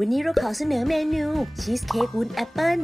วันนี้เราขอเสนอเมนูชีสเค้กวุ้นแอปเปิ้ล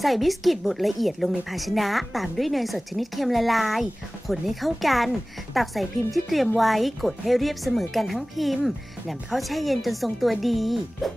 ใส่บิสกิตบดละเอียดลงในภาชนะ ตามด้วยเนยสดชนิดเค็มละลาย คนให้เข้ากัน ตักใส่พิมพ์ที่เตรียมไว้ กดให้เรียบเสมอกันทั้งพิมพ์นำเข้าแช่เย็นจนทรงตัวดี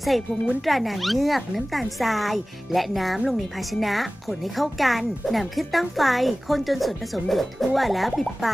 ใส่ผงวุ้นตรานางเงือก น้ำตาลทราย และน้ำลงในภาชนะ คนให้เข้ากันนำขึ้นตั้งไฟ คนจนส่วนผสมเดือดทั่วแล้วปิดไฟ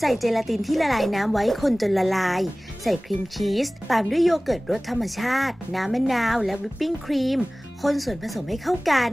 ใส่เจลาตินที่ละลายน้ำไว้คนจนละลาย ใส่ครีมชีส ตามด้วยโยเกิร์ตรสธรรมชาติ น้ำมะนาว และวิปปิ้งครีม คนส่วนผสมให้เข้ากัน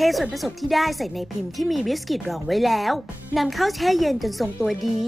เทส่วนผสมที่ได้ใส่ในพิมพ์ที่มีบิสกิตรองไว้แล้วนำเข้าแช่เย็นจนทรงตัวดี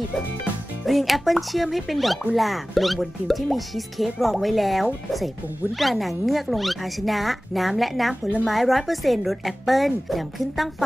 เรียงแอปเปิลเชื่อมให้เป็นดอกกุหลาบลงบนพิมพ์ที่มีชีสเค้กรองไว้แล้ว ใส่ผงวุ้นตรานางเงือกลงในภาชนะ น้ำและน้ำผลไม้ร้อยเปอร์เซ็นต์รสแอปเปิลนำขึ้นตั้งไฟ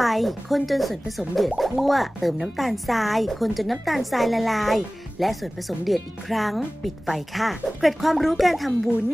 คนจนส่วนผสมเดือดทั่ว เติมน้ำตาลทราย คนจนน้ำตาลทรายละลาย และส่วนผสมเดือดอีกครั้ง ปิดไฟค่ะ เกร็ดความรู้การทำวุ้น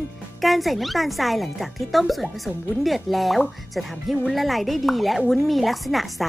การใส่น้ำตาลทรายหลังจากที่ต้มส่วนผสมวุ้นเดือดแล้ว จะทำให้วุ้นละลายได้ดีและวุ้นมีลักษณะใส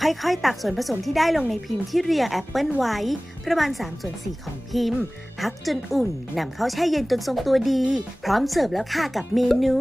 ค่อยๆ ตักส่วนผสมที่ได้ลงในพิมพ์ที่เรียงแอปเปิลไว้ ประมาณ3ส่วน4ของพิมพ์ พักจนอุ่นนำเข้าแช่เย็นจนทรงตัวดี พร้อมเสิร์ฟแล้วค่ะกับเมนู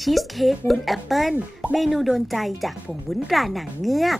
ชีสเค้กวุ้นแอปเปิลเมนูโดนใจจากผงวุ้นตราหนังเงือก